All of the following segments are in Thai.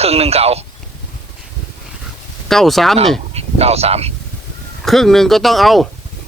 ครึ่งหนึ่งก็เอาเก้าสามนี่เก้าสามครึ่งหนึ่งก็ต้องเอา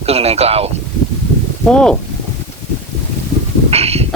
ครึ่งหนึ่งก็เอา โอ้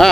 อะ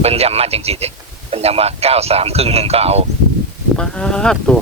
เป็นย้ำมาจังสิเด็เป็นย้ำว่าเก้าสามครึ่งหนึ่งก็เอาป้าดตัว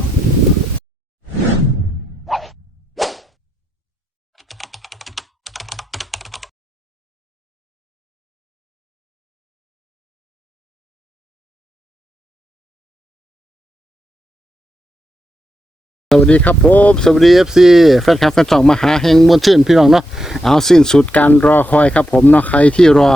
สวัสดีครับผมสวัสดีเอฟซีแฟนคลับแฟนสองมาหาแห่งมวลชื่นพี่น้องเนาะเอาสิ้นสุดการรอคอยครับผมเนาะใครที่รอ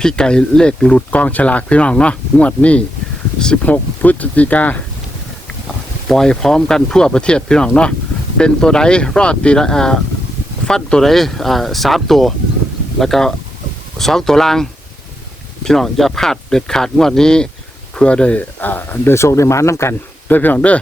พี่ไก่เลขหลุดกองฉลากพี่น้องเนาะงวดนี้ 16 พฤศจิกาปล่อยพร้อมกันทั่วประเทศพี่น้องเนาะเป็นตัวใดรอดตีละฟันตัวใดสามตัว แล้วก็สองตัวล่าง พี่น้องอย่าพลาดเด็ดขาดงวดนี้ เพื่อได้ได้โชคได้หมาน้ำกันเด้อพี่น้องเด้อ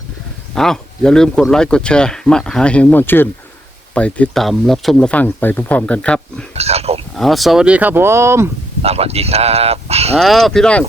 เอาอย่าลืมกดไลค์กดแชร์มาหาเฮงม่วนชื่น ไปติดตามรับชมรับฟังไปพร้อมๆกันครับ ครับผมเอาสวัสดีครับผมสวัสดีครับเอาพี่น้อง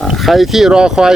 อ่าใครที่รอคอย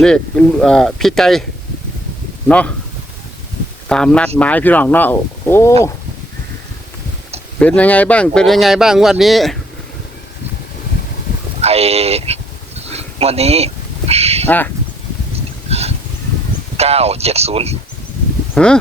เลขอ่าพี่ไก่เนาะตามนัดหมายพี่น้องเนาะโอ้ เป็นยังไงบ้างเป็นยังไงบ้างงวันนี้ ไอ้วันนี้อะเก้าเจ็ดศูนย์ฮะ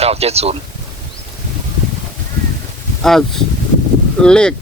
เก้าเจ็ดศูนย์อ่าเลข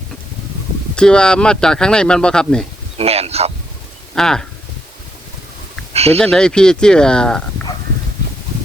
ที่ว่ามาจากข้างในมันบ่ครับนี่ แมนครับ อะเป็นจังไดพี่ที่อ่า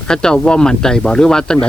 เขาเจ้าว่ามั่นใจบ่หรือว่าจังได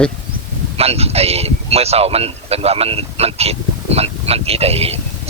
มันไอ้เมื่อเสาร์มันเป็นว่ามันมันผิดมันมันผิดไอ้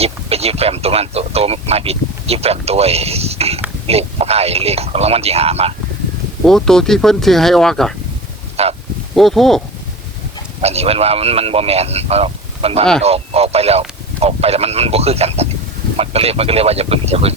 ยิบไปยิบแฟมตัวนั้นตัวตัวมาผิดยิบแฟมตัวไอ้เลขไพ่เลขรางวัลที่หามา โอ้ตัวที่เพิ่นสิให้ออกอะครับ โอ้โทอันนี้มันว่ามันมันบ่แมนเพราะมันว่าอะออกออกไปแล้ว ออกไปแล้วมันมันบ่คือกันบัดนี้มันก็เลยมันก็เลยว่าจะพึ่งจะพึ่ง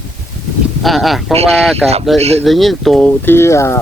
อ่าอ่าเพราะว่ากัครับบได้ได้ได้ยินตัวที่อ่า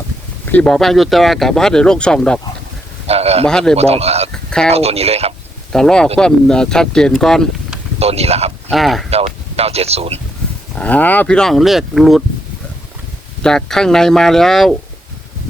พี่บอกมาอยู่แต่ว่ากับบ่ทันได้ลงซ่องดอก เออเออบ่ทันได้บอก ต้งเข่าวเอาตัวนี้เลยครับก็รอความอ่าชัดเจนก่อน ตัวนี้แหละครับอ่า เก้าเก้าเจ็ดศูนย์อ้าวพี่น้องเลขหลุด จากข้างในมาแล้ว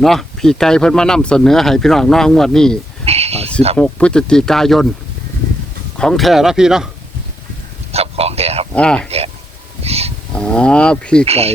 เนาะพี่ไก่เพิ่นมานำเสนอให้พี่น้องเนาะงวดนี้อ่า16พฤศจิกายน ของแท้เนาะพี่เนาะครับของแท้ครับอ่าแท้อ่าพี่ไก่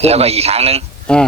แล้วก็อีกครั้งหนึ่งอ่า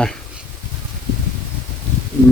อื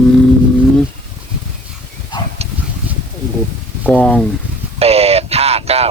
มหลุดกอง แปดห้าเก้า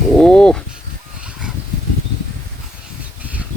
โอ้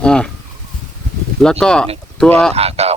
อ่า แล้วก็ตัวห้าเก้า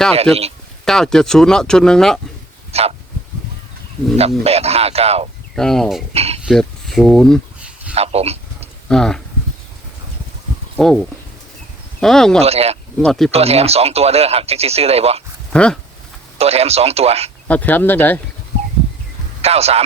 เก้าแค่เจ็ดนี้เก้าเจ็ดศูนย์เนาะชุดหนึ่งเนาะครับอืมกับแปดห้าเก้าเก้าเจ็ดศูนย์ครับผม อ่า โอ้เอองวดตัวแถมงวดที่ตัวผ่านแถมามสองตัวเด้อหักจักสิซื้อได้บ่ฮะตัวแถมสองตัวเอาแถมได้ไงเก้าสาม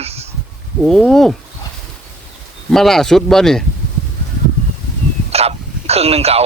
โอ้มาล่าสุดบ่นี่ครับครึ่งหนึ่งเก่า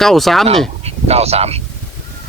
เก้าสามนี่เก้าสาม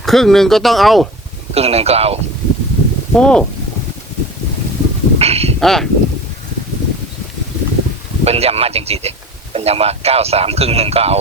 ครึ่งหนึ่งก็ต้องเอา ครึ่งหนึ่งก็เอา โอ้อะเป็นย้ำมาจังสิเด็เป็นย้ำว่าเก้าสามครึ่งหนึ่งก็เอา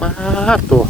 ป้าดตัว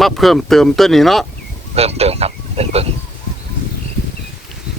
มาเพิ่มเติมตัวนี้เนาะเพิ่มเติมครับเป็นเบิ่ง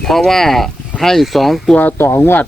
เพราะว่าให้สองตัวต่องวด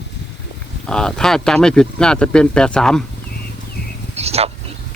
อ่า ถ้าจำไม่ผิดน่าจะเป็นแปดสามครับ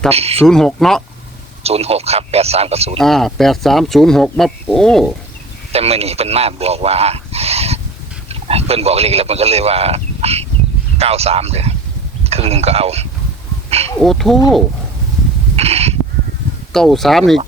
กับศูนย์หกเนาะ ศูนย์หกครับแปดสามกับศูนย์อ่าแปดสามศูนย์หกมาโอ้แต่มื่อนี้เป็นมาบอกว่า เพิ่นบอกเลขแล้วมันก็เลยว่าเก้าสามเลยครึ่งหนึ่งก็เอา โอ้โทเก้าสามนี่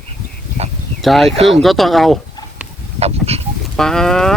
จ่ายครึ่งก็ต้องเอาครับป้า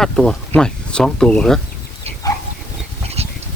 ดตัวไม่สองตัวเหรอ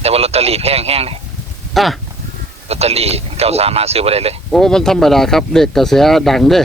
แต่ว่าลอตเตอรี่แพงแห้งเลยอะ ลอตเตอรี่เก้าสามมาซื้อไปได้เลย โอ้ มันธรรมดาครับเด็กกระแสดังเด้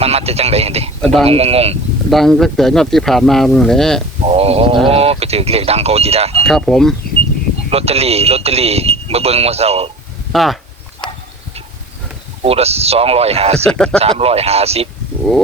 มันมาจะจังไดเห็นดิดัง งงงดังตั้งแต่งวดที่ผ่านมาเมื่อแหละๆโอ้ไปถือเลขดังเขาจีได้ครับผมลอตเตอรี่ลอตเตอรี่เมื่อเบิ่งเมื่อเช้าอะปูละสองร้อยห้าสิบสามร้อยห้าสิบโอ้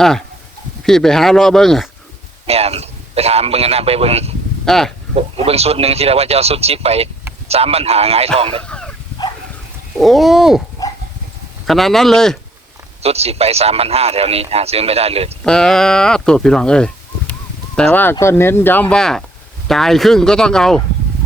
อะพี่ไปหารอเบิ้งอะแม่นไปถามเบิ่งกันนะไปเบิ่งอะเบิ่งสุดหนึ่งที่เราว่าจะเอาสุดชิปไป สามปัญหาหงายทองเลยโอ้ ขนาดนั้นเลยสุดสิไปสามพันห้าแถวนี้หาซื้อไม่ได้เลยเออตัวพี่น้องเอ้ยแต่ว่าก็เน้นย้ำว่าจ่ายครึ่งก็ต้องเอา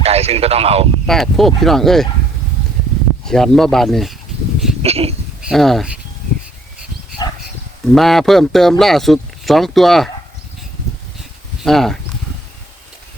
ไก่ซึ่งก็ต้องเอาป้าโทษพี่น้องเอ้ยเขียนว่าบาทนี่ อ่า มาเพิ่มเติมล่าสุดสองตัว อ่า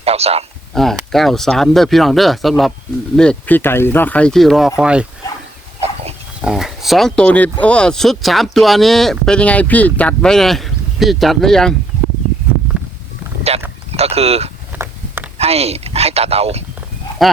เก้าสาม อ่าเก้าสามเด้อพี่น้องเด้อสำหรับเลขพี่ไก่เนาะใครที่รอคอยอ่าสองตัวนี้โอ้ชุดสามตัวนี้เป็นยังไงพี่จัดไว้ไงพี่จัดไว้ยัง จัดก็คือให้ให้ตัดเอา อะ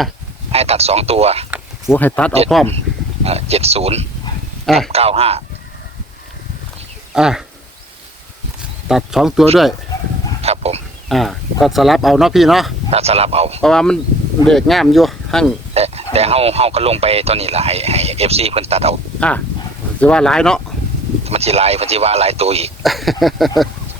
ให้ตัดสองตัวโอ้ให้ตัดเอาพร้อมเจ็ดศูนย์อะเก้าห้าอะตัดสองตัวด้วยครับผม อ่าก็สลับเอาเนาะพี่เนาะตัดสลับเอา เพราะว่ามันเด็กงามอยู่ทั้งแต่แต่เฮาเฮาก็ลงไปตอนนี้ละให้ให้เอฟซีเพิ่นตัดเอา อะจะว่าหลายเนาะมันสิลายมันสิว่าหลายตัวอีก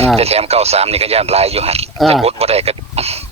อ่า แต่แถมเก้าสามนี่ก็ย่านลายอยู่หันอ่า แต่บดบ่ได้ก็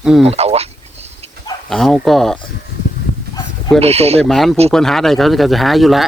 อืมเอาวะเอาก็ เพื่อได้โชคได้หมานผู้เพิ่นหาได้เขาก็จะหาอยู่ละ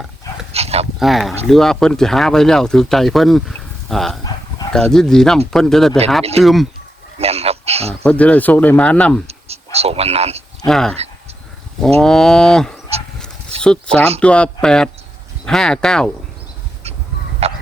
ครับ อ่า หรือว่าเพิ่นจะหาไว้แล้วถือใจเพิ่นอ่า ก็ยินดีนํเพิ่นจะได้ไปหาตืมแม่นครับอ่าเพิ่นจะได้โชคได้หมานนํโศกมันนานอ่าอ๋อสุดสามตัวแปดห้าเก้า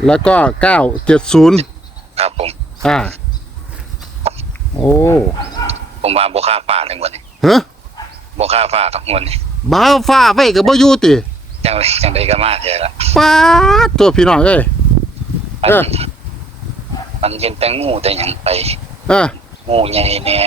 แล้วก็เก้าเจ็ดศูนย์ครับผม อ่า โอ้ผมว่าบ่ค่าฟ้าเลยงวดนี้เฮ้ยบ่ค่าฟ้าครับงวดนี้บ้าฟ้าไว้กับบ่อยู่ติจังไดจังไดก็มาแท้ละป้าดตัวพี่น้องเอ้ยมันเออ มันเห็นแต่งูแต่หยังไปอ่างูใหญ่แน่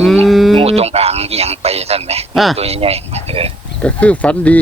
อืมงูจงอางอิหยังไปท่านไหมอะ ตัวใหญ่ๆเออก็คือฝันดี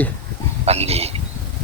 ปันดี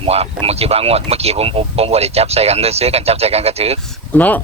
ว่าผมเมื่อกี้ว่างวดเมื่อกี้ผมผมผมบ่ได้จับใส่กันเด้อซื้อกันจับใส่กันก็ถือ เนาะ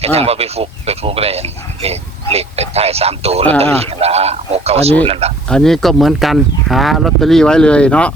ก็ยังอะว่าไปฟุกไปฟุกได้อันเลขเลขเป็นท้ายสามตัวลอตเตอรี่นั่นล่ะหกเก้าอันศูนี้นย์นั่นล่ะอันนี้ก็เหมือนกันหาลอตเตอรี่ไว้เลยเนาะ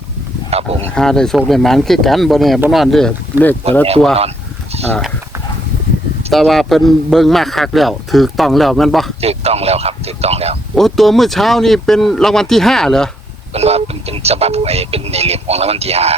ครับผมหาได้โชคได้หมานคือกันบ่แน่บ่นอนเด้อเลขแต่ละตัวน่นอน อ่า แต่ว่าเพิ่นเบิ่งมากคักแล้วถูกต้องแล้วแม่นบ่ถูกต้องแล้วครับถูกต้องแล้ว โอ้ตัวเมื่อเช้านี่เป็นรางวัลที่ห้าเหรอเป็นว่าเป็นเป็นฉบับไอ้เป็นในเหลี่ยมของรางวัลที่ห้า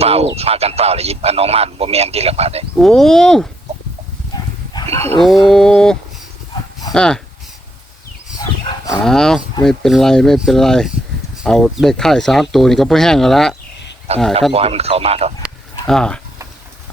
เฝ้าพากันเฝ้าเลยหยิบอันน้องมาบ่แม่นที่ละบาทเลยโอ้โอ้อะอ้าวไม่เป็นไรไม่เป็นไร เอาได้ค่ายสามตัวนี่ก็พอแห้งแล้วละครับอ่าคครัรับบขอให้มันเข้ามาครับอ่า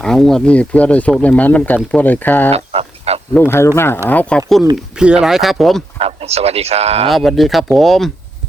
เอางวดนี้เพื่อได้โชคได้หมาน้ำกันเพื่อได้ค่าครับครับลุงไฮลุงหน้าเอาขอบคุณพี่หลายครับผมครับ สวัสดีครัอ่าบสวัสดีครับผม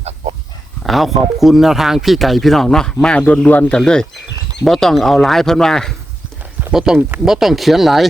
ครับผม เอาขอบคุณแนวทางพี่ไก่พี่น้องเนาะมาดวนๆกันเลยบ่ต้องเอาหลายเพิ่นว่าบ่ต้องบ่ต้องเขียนหลาย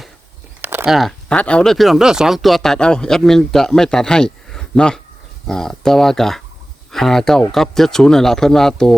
อ่าตัดเอาได้อพี่น้องเด้อสองตัวตัดเอาแอดมินจะไม่ตัดให้เนาะอ่าแต่ว่ากะหาเก้ากับเจ็ดศูนย์นี่นละเพิ่นว่าตัว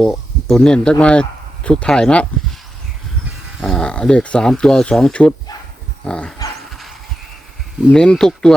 ตัวเน้นจักหน่อยชุดท้ายเนาะ อ่าเลขสามตัวสองชุดอ่าเน้นทุกตัว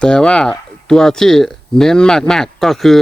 แต่ว่าตัวที่เน้นมากๆก็คือ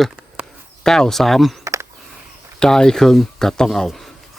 93จ่ายเคืองก็ต้องเอา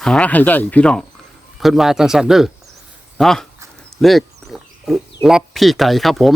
หาให้ได้พี่น้อง เพิ่นว่าจังสันเด้อเนาะเลขรับพี่ไก่ครับผม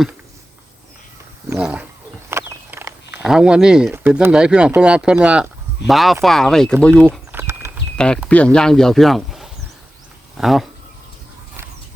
เอาวันนี้เป็นตั้งไหนพี่น้องเพิ่นว่าเพิ่นว่าบาฟ้าไว้กับบอยู่แตกเปี้ยงย่างเดียวพี่น้อง เอา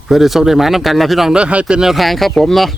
เพื่อได้โชคได้หมานํกันนะพี่น้องเด้อให้เป็นแนวทางครับผมเนาะ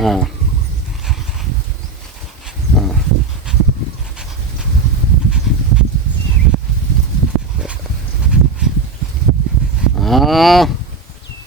อ่า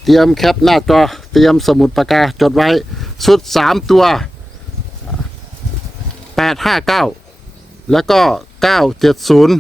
เตรียมแคปหน้าจอ เตรียมสมุดปากกาจดไว้ชุดสามตัวแปดห้าเก้าแล้วก็เก้าเจ็ดศูนย์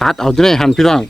ตัดเอาที่นี่หันพี่น้อง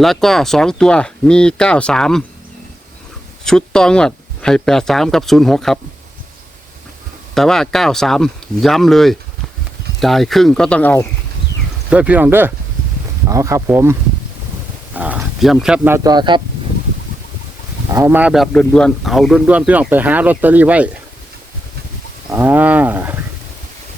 แล้วก็สองตัวมีเก้าสามชุดตองวดให้แปดสามกับศูนย์หกครับ แต่ว่าเก้าสามย้ำเลย จ่ายครึ่งก็ต้องเอาเด้อพี่น้องเด้อเอาครับผมเตรียมแคปหน้าจอครับ เอามาแบบด่วนๆ เอาด่วนๆพี่น้องไปหาลอตเตอรี่ไว้อ่า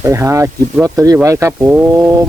ไปหาจิบลอตเตอรี่ไว้ครับผม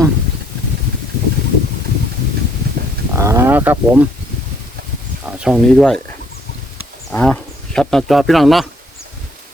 อ่าครับผมอ่าช่องนี้ด้วยอ้าวแคปหน้าจอพี่น้องเนาะ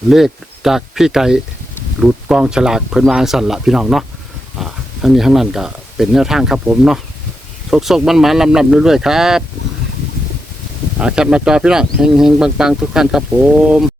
เลขจากพี่ไก่หลุดกองฉลากเพิ่นวางสั่นละพี่น้องเนาะอ่าทั้งนี้ทั้งนั้นก็เป็นแนวทางครับผมเนาะโซกๆมันๆลำๆเรื่อยๆครับอาแคปมาจอพี่น้องเฮงๆปังๆทุกท่านครับผม